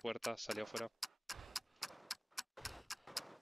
Puerta, salió afuera.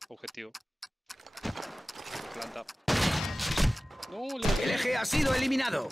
Objetivo. Planta. No, El eje ha sido eliminado.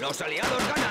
Los aliados ganan.